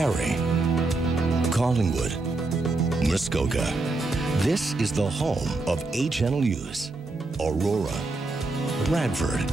Barrie, Collingwood, Muskoka. This is the home of A Channel News. Aurora, Bradford,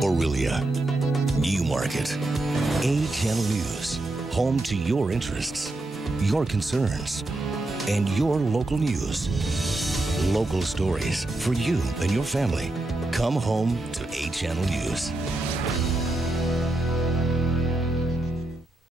Orillia, Newmarket. A Channel News, home to your interests, your concerns, and your local news. Local stories for you and your family. Come home to A Channel News.